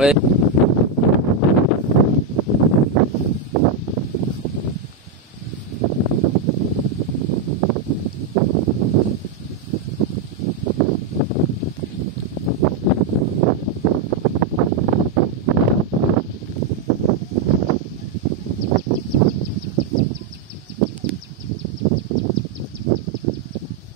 喂。